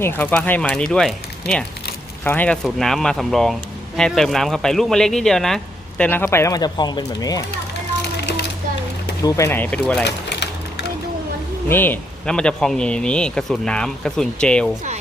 นี่เขาก็ให้มานี่ด้วย เนี่ยเขาให้กระสุนน้ำมาสำรอง ให้เติมน้ำเข้าไปลูกมันเล็กนิดเดียวนะเติมน้ำเข้าไปแล้วมันจะพองเป็นแบบนี้อยากไปลองมาดูกันดูไปไหนไปดูอะไรไปดูมันที่นี่แล้วมันจะพองอย่างนี้กระสุนน้ำกระสุนเจลใส่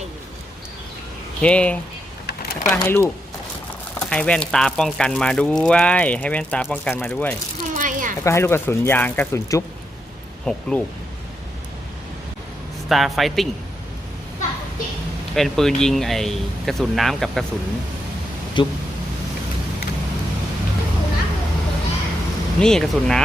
โอเคแล้วก็ให้ลูกให้แว่นตาป้องกันมาด้วย ให้แว่นตาป้องกันมาด้วยทำไมอะแล้วก็ให้ลูกกระสุนยางกระสุนจุ๊บหกลูก Star Fighting จับจิก เป็นปืนยิงไอ้กระสุนน้ำกับกระสุนจุ๊บนี่กระสุนน้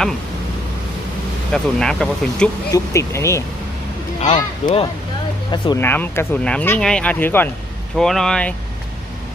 ำกระสุนน้ำกับกระสุนจุ๊บจุ๊บติดไอ้นี่ เอาดูกระสุนน้ำกระสุนน้ำนี่ไงอาถือก่อน โชว์หน่อย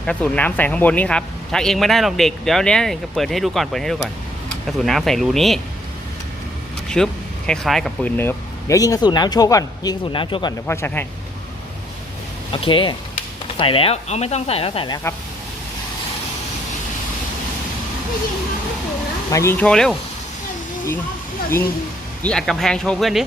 กระสุนน้ำใส่ข้างบนนี่ครับชักเองไม่ได้หรอกเด็กเดี๋ยวเนี้ยเปิดให้ดูก่อนเปิดให้ดูก่อน กระสุนน้ำใส่รูนี้ชึบคล้ายๆ กับปืนเนิร์ฟเดี๋ยวยิงกระสุนน้ำโชว์ก่อนยิงกระสุนน้ำโชว์ก่อนเดี๋ยวพ่อชักให้ โอเค ใส่แล้ว เอาไม่ต้องใส่แล้วใส่แล้วครับไม่ยิงมันไม่ถูกนะมายิงโชว์เร็ว ยิง ยิยิงงยิงอัดกำแพงโชว์เพื่อนดิ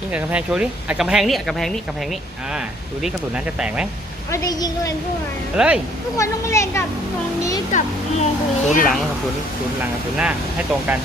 ยิงอัดกำแพงโชว์ดิ อัดกำแพงนี่อัดกำแพงนี่กำแพงนี่อ่า ดูดิกระสุนนั้นจะแตกไหมเราจะยิงอะไรพวกนั้นเอาเลย ทุกคนต้องเล่นกับตรงนี้กับมองตรงนี้ศูนย์หลังกระสุนศูนย์หลังกระสุนหน้าให้ตรงกัน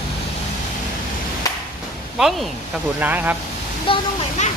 ปึ้งกระสุนล้างครับ โดนตรงไหนบ้าง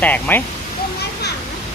แตกไหมโดนไม้ผังนะ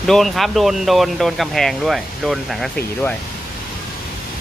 โดนครับ โดนโดนโดนกำแพงด้วย โดนสังกะสีด้วย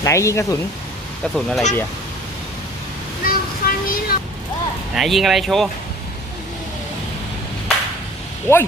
ไหนยิงกระสุนกระสุนอะไรเดียเราครั้งนี้เราเออไหนยิงอะไรโชว์โอ้ย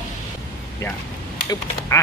เดี๋ยวอึ๊บอะ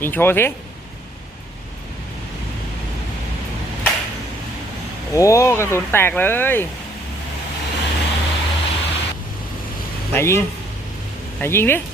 ยิงโชว์สิโอ้กระสุนแตกเลย ไหนยิงไหนยิงดิยิงว่านั่นนะ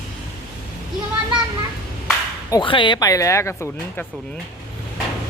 โอเคไปแล้วกระสุนกระสุน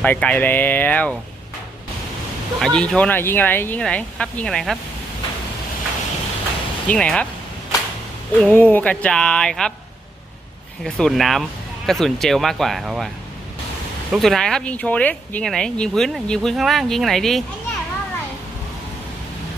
ไปไกลแล้วอะยิงโชว์หน่อยยิงอะไรยิงอะไรครับ ยิงอะไรครับ ยิงไหนครับ โอ้กระจายครับ กระสุนน้ำกระสุนเจลมากกว่าเขาว่าลูกสุดท้ายครับยิงโชว์ดิยิงอันไหน ยิงพื้น ยิงพื้นข้างล่าง ยิงอันไหนดีไอ้เนี่ยว่าอะไร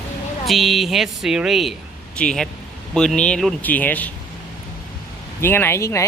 ยิงไม่ได้ GH series GH ปืนนี้รุ่น GH ยิงอันไหนยิงไหน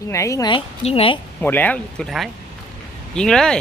ยิงไหนยิงไหนยิงไหน หมดแล้วสุดท้าย ยิงเลย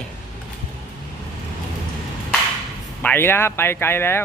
ไปแล้วครับไปไกลแล้ว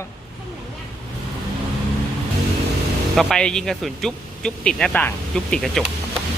ต่อไปยิงกระสุนจุ๊บจุ๊บติดหน้าต่าง จุ๊บติดกระจก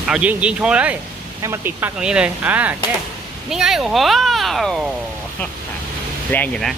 เอายิงยิงโชว์เลย ให้มันติดปักตรงนี้เลย อ่าแค่นี่ไงโอ้โหแรงอยู่นะ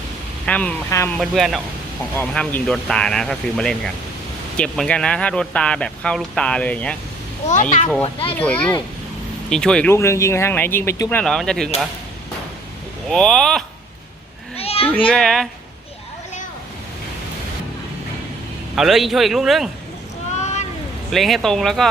ห้ามห้ามเพื่อนๆของออมห้ามยิงโดนตานะ ถ้าซื้อมาเล่นกัน เจ็บเหมือนกันนะ ถ้าโดนตาแบบเข้าลูกตาเลยอย่างเงี้ย โอ้ไหนยิงตาโชบว์อดได้ยิงเลโชว์ยอีกลูก ยิงโชว์อีกลูกนึงยิงไปทางไหนยิงไปจุ๊บนั่นเหรอมันจะถึงเหรอโอ้ถึงเลยฮะเดี๋ยวเร็วเอาเลยยิงโชว์อีกลูกนึงก่อนเล็งให้ตรงแล้วก็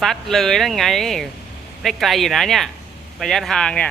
ซัดเลยนั่นไง ได้ไกลอยู่นะเนี่ยระยะทางเนี่ย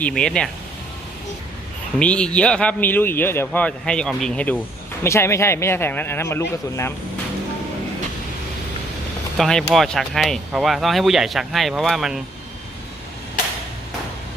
กี่เมตรเนี่ย มีอีกเยอะครับมีลูกอีกเยอะเดี๋ยวพ่อจะให้ออมยิงให้ดู ไม่ใช่ไม่ใช่ไม่ใช่แสงนั้นอันนั้นมันลูกกระสุนน้ำ ต้องให้พ่อชักให้ เพราะว่าต้องให้ผู้ใหญ่ชักให้ เพราะว่ามัน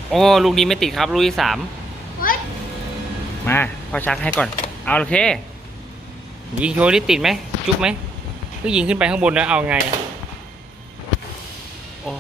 โอ้ลูกนี้ไม่ติดครับ ลูกที่สามเฮ้ยมาพ่อชักให้ก่อน เอาโอเค ยิงโชว์นี่ติดไหมจุ๊บไหมก็ยิงขึ้นไปข้างบนแล้วเอาไง โอ้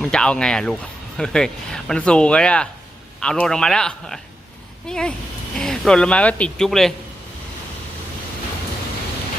มันจะเอาไงอะลูกเฮ้ยมันสูงเลยอะเอาหล่นออกมาแล้วนี่ไงหล่นลงมาก็ติดจุ๊บเลย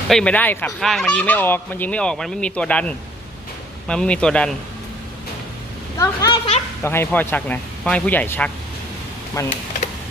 เฮ้ยไม่ได้ขับข้างมันยิงไม่ออก มันยิงไม่ออกมันไม่มีตัวดัน มันไม่มีตัวดันโดนฆ่าชักต้องให้พ่อชักนะต้องให้ผู้ใหญ่ชัก มัน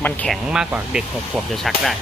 มันแข็งมากกว่าเด็กหกขวบจะชักได้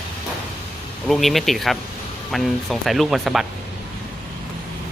ลูกนี้ไม่ติดครับ มันสงสัยลูกมันสะบัด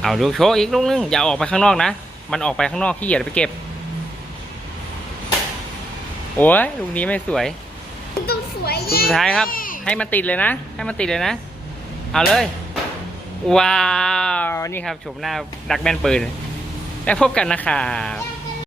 เอาลูกโชว์อีกลูกนึงอย่าออกไปข้างนอกนะ มันออกไปข้างนอกขี้เกียจไปเก็บ โอ้ยลูกนี้ไม่สวยต้องสวยลูกสุดท้ายครับ ให้มันติดเลยนะ ให้มันติดเลยนะ เอาเลย ว้าว นี่ครับชมหน้าดักแม่นปืน แล้วพบกันนะครับ